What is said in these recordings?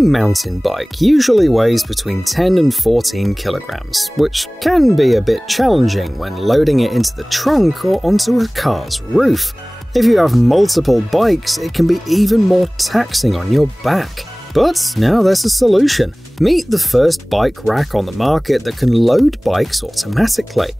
mountain bike usually weighs between 10 and 14 kilograms, which can be a bit challenging when loading it into the trunk or onto a car's roof. If you have multiple bikes, it can be even more taxing on your back. But now there's a solution. Meet the first bike rack on the market that can load bikes automatically.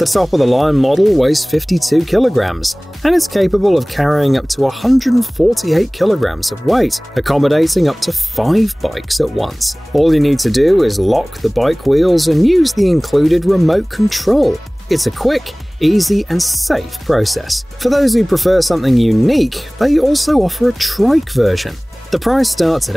The top of the line model weighs 52 kilograms and is capable of carrying up to 148 kilograms of weight, accommodating up to 5 bikes at once. All you need to do is lock the bike wheels and use the included remote control. It's a quick, easy, and safe process. For those who prefer something unique, they also offer a trike version. The price starts at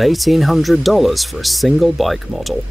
$1,800 for a single bike model.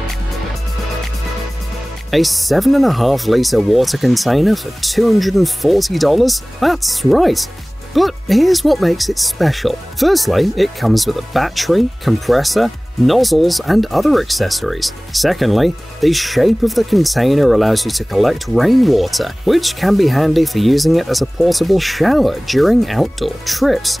A 7.5 litre water container for $240? That's right. But here's what makes it special. Firstly, it comes with a battery, compressor, nozzles, and other accessories. Secondly, the shape of the container allows you to collect rainwater, which can be handy for using it as a portable shower during outdoor trips.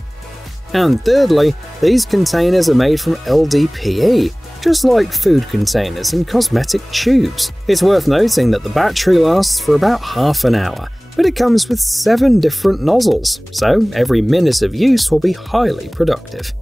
And thirdly, these containers are made from LDPE, just like food containers and cosmetic tubes. It's worth noting that the battery lasts for about half an hour, but it comes with 7 different nozzles, so every minute of use will be highly productive.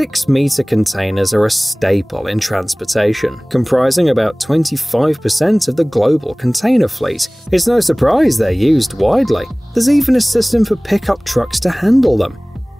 Six meter containers are a staple in transportation, comprising about 25% of the global container fleet. It's no surprise they're used widely. There's even a system for pickup trucks to handle them.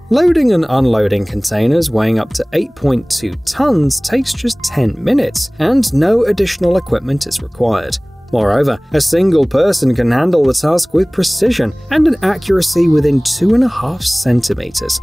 Loading and unloading containers weighing up to 8.2 tons takes just 10 minutes, and no additional equipment is required. Moreover, a single person can handle the task with precision and an accuracy within 2.5 centimeters.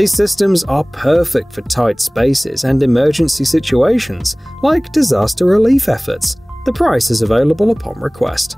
These systems are perfect for tight spaces and emergency situations, like disaster relief efforts. The price is available upon request.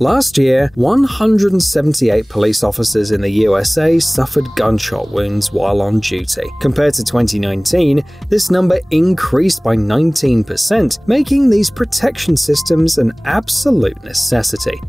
Last year, 178 police officers in the USA suffered gunshot wounds while on duty. Compared to 2019, this number increased by 19%, making these protection systems an absolute necessity.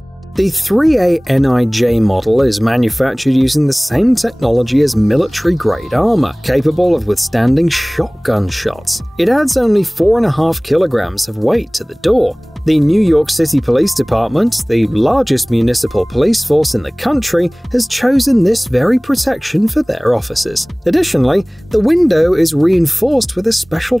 The 3A-NIJ model is manufactured using the same technology as military-grade armor, capable of withstanding shotgun shots. It adds only 4.5 kilograms of weight to the door. The New York City Police Department, the largest municipal police force in the country, has chosen this very protection for their officers. Additionally, the window is reinforced with a special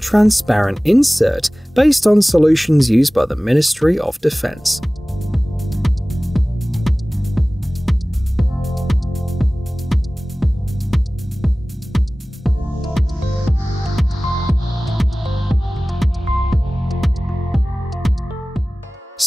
transparent insert based on solutions used by the Ministry of Defense.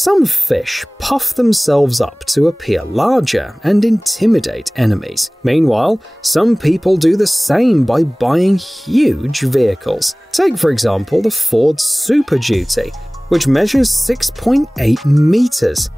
Some fish puff themselves up to appear larger and intimidate enemies. Meanwhile, some people do the same by buying huge vehicles. Take, for example, the Ford Super Duty, which measures 6.8 meters.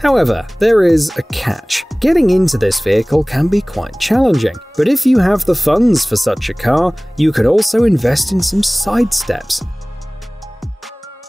However, there is a catch. Getting into this vehicle can be quite challenging, but if you have the funds for such a car, you could also invest in some side steps.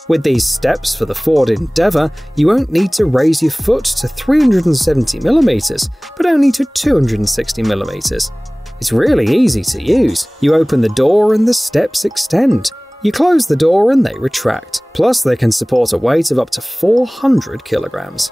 With these steps for the Ford Endeavour, you won't need to raise your foot to 370mm, but only to 260mm. It's really easy to use. You open the door and the steps extend. You close the door and they retract. Plus, they can support a weight of up to 400 kilograms.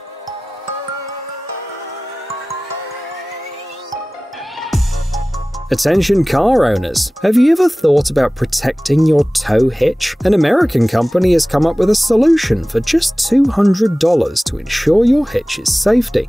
Attention car owners, have you ever thought about protecting your tow hitch? An American company has come up with a solution for just $200 to ensure your hitch's safety.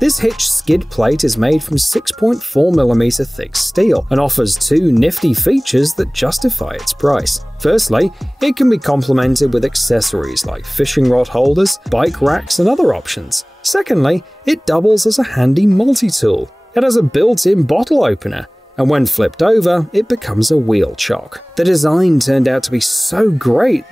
This hitch skid plate is made from 6.4mm thick steel and offers two nifty features that justify its price. Firstly, it can be complemented with accessories like fishing rod holders, bike racks, and other options. Secondly, it doubles as a handy multi-tool. It has a built-in bottle opener, and when flipped over, it becomes a wheel chock. The design turned out to be so great,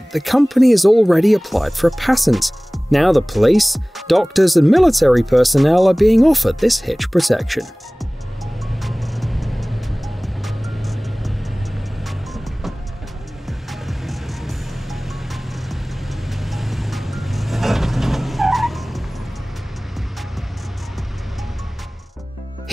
the company has already applied for a patent. Now the police, doctors, and military personnel are being offered this hitch protection.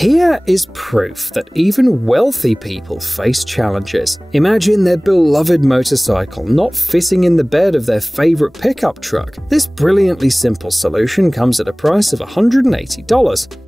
Here is proof that even wealthy people face challenges. Imagine their beloved motorcycle not fitting in the bed of their favorite pickup truck. This brilliantly simple solution comes at a price of $180.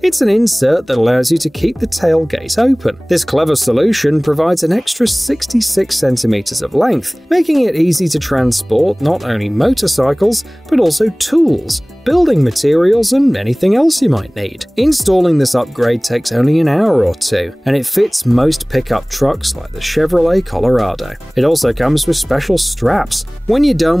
It's an insert that allows you to keep the tailgate open. This clever solution provides an extra 66 centimeters of length, making it easy to transport not only motorcycles, but also tools, building materials, and anything else you might need. Installing this upgrade takes only an hour or two, and it fits most pickup trucks like the Chevrolet Colorado. It also comes with special straps. When you're done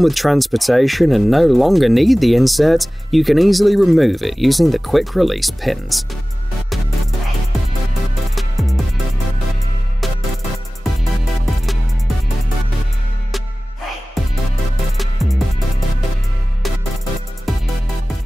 with transportation and no longer need the insert, you can easily remove it using the quick release pins.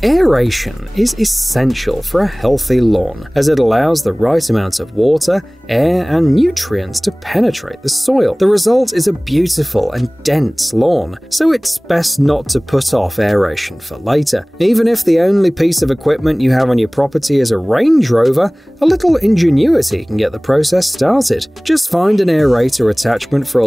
Aeration is essential for a healthy lawn, as it allows the right amount of water, air, and nutrients to penetrate the soil. The result is a beautiful and dense lawn, so it's best not to put off aeration for later. Even if the only piece of equipment you have on your property is a Range Rover, a little ingenuity can get the process started. Just find an aerator attachment for a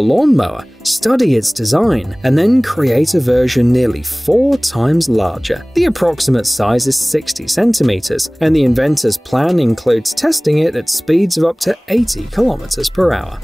lawnmower, study its design, and then create a version nearly four times larger. The approximate approximate size is 60 centimeters, and the inventor's plan includes testing it at speeds of up to 80 kilometers per hour.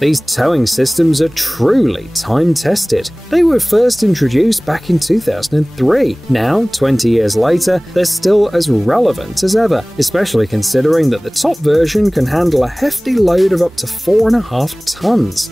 These towing systems are truly time tested. They were first introduced back in 2003. Now, 20 years later, they're still as relevant as ever, especially considering that the top version can handle a hefty load of up to 4.5 tons.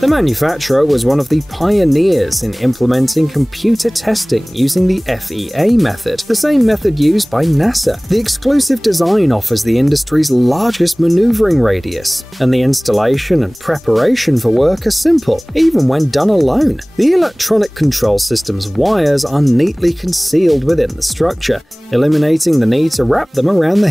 The manufacturer was one of the pioneers in implementing computer testing using the FEA method, the same method used by NASA. The exclusive design offers the industry's largest maneuvering radius, and the installation and preparation for work are simple, even when done alone. The electronic control system's wires are neatly concealed within the structure, eliminating the need to wrap them around the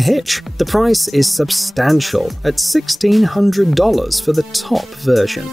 hitch. The price is substantial at $1,600 for the top version.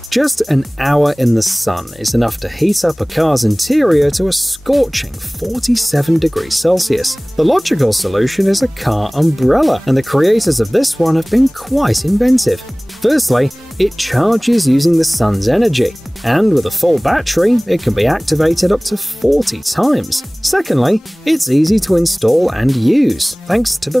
Just an hour in the sun is enough to heat up a car's interior to a scorching 47 degrees Celsius. The logical solution is a car umbrella, and the creators of this one have been quite inventive. Firstly, it charges using the sun's energy, and with a full battery, it can be activated up to 40 times. Secondly, it's easy to install and use, thanks to the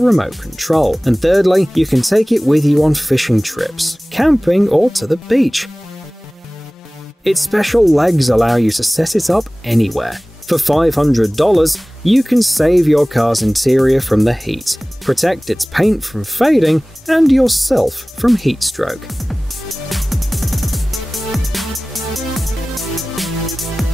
remote control. And thirdly, you can take it with you on fishing trips, camping, or to the beach. Its special legs allow you to set it up anywhere. For $500, you can save your car's interior from the heat, protect its paint from fading, and yourself from heat stroke.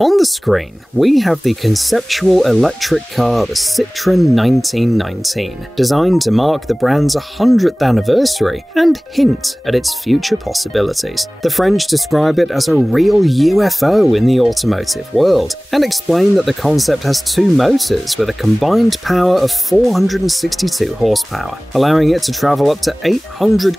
On the screen, we have the conceptual electric car the Citroën 1919, designed to mark the brand's 100th anniversary and hint at its future possibilities. The French describe it as a real UFO in the automotive world, and explain that the concept has two motors with a combined power of 462 horsepower, allowing it to travel up to 800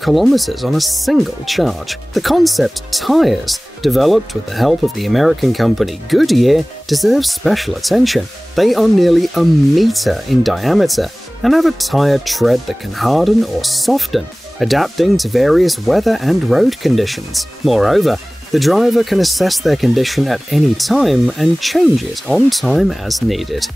kilometers on a single charge. The concept tires developed with the help of the American company Goodyear, deserves special attention. They are nearly a meter in diameter and have a tire tread that can harden or soften, adapting to various weather and road conditions. Moreover, the driver can assess their condition at any time and change it on time as needed.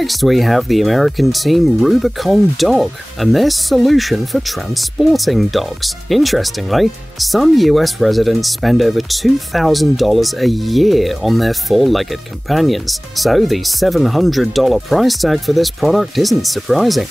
Next, we have the American team Rubicon Dog and their solution for transporting dogs. Interestingly, some US residents spend over $2,000 a year on their four legged companions, so the $700 price tag for this product isn't surprising.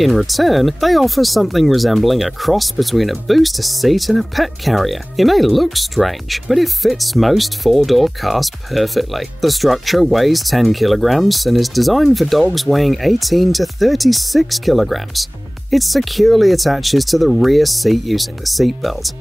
In return, they offer something resembling a cross between a booster seat and a pet carrier. It may look strange, but it fits most four door cars perfectly. The structure weighs 10 kilograms and is designed for dogs weighing 18 to 36 kilograms. It securely attaches to the rear seat using the seatbelt.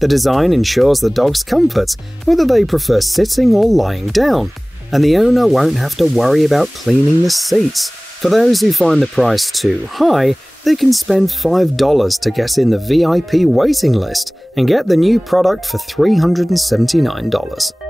The design ensures the dog's comfort, whether they prefer sitting or lying down, and the owner won't have to worry about cleaning the seats. For those who find the price too high, they can spend $5 to get in the VIP waiting list and get the new product for $379.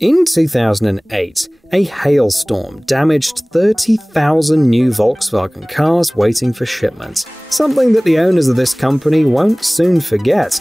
In 2008, a hailstorm damaged 30,000 new Volkswagen cars waiting for shipment, something that the owners of this company won't soon forget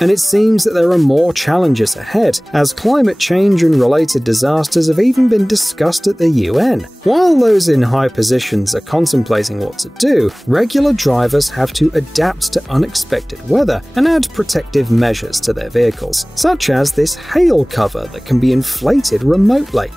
and it seems that there are more challenges ahead, as climate change and related disasters have even been discussed at the UN. While those in high positions are contemplating what to do, regular drivers have to adapt to unexpected weather and add protective measures to their vehicles, such as this hail cover that can be inflated remotely.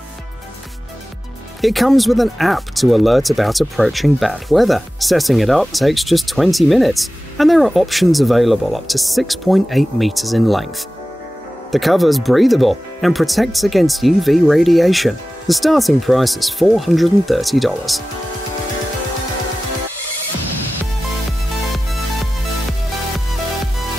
It comes with an app to alert about approaching bad weather. Setting it up takes just 20 minutes, and there are options available up to 6.8 meters in length. The cover is breathable and protects against UV radiation. The starting price is $430.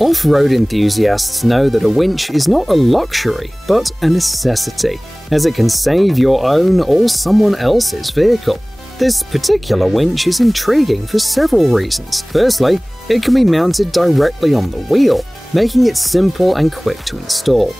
Off road enthusiasts know that a winch is not a luxury, but a necessity, as it can save your own or someone else's vehicle. This particular winch is intriguing for several reasons. Firstly, it can be mounted directly on the wheel, making it simple and quick to install.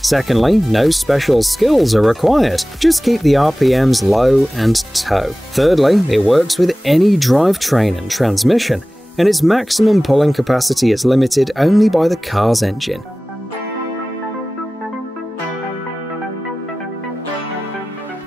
Secondly, no special skills are required, just keep the RPMs low and tow. Thirdly, it works with any drivetrain and transmission, and its maximum pulling capacity is limited only by the car's engine.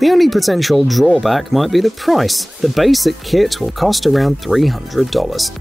The only potential drawback might be the price. The basic kit will cost around $300.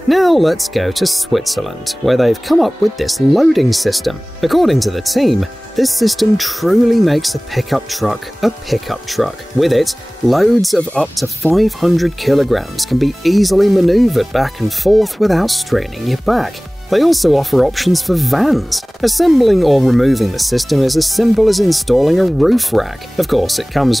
Now let's go to Switzerland, where they've come up with this loading system. According to the team, this system truly makes a pickup truck a pickup truck. With it, loads of up to 500 kilograms can be easily maneuvered back and forth without straining your back. They also offer options for vans. Assembling or removing the system is as simple as installing a roof rack. Of course, it comes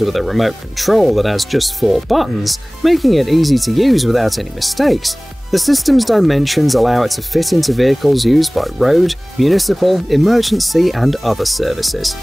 with a remote control that has just four buttons, making it easy to use without any mistakes. The system's dimensions allow it to fit into vehicles used by road, municipal, emergency, and other services.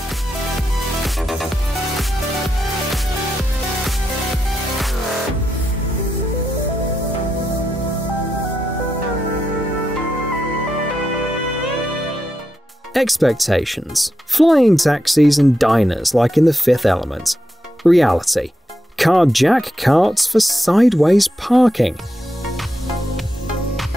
Expectations Flying taxis and diners like in the fifth element. Reality Car jack carts for sideways parking.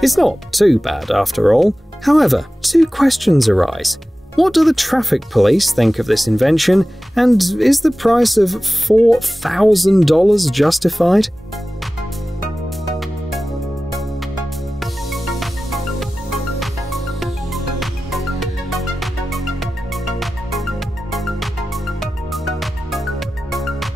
It's not too bad after all. However, two questions arise. What do the traffic police think of this invention, and is the price of $4,000 justified?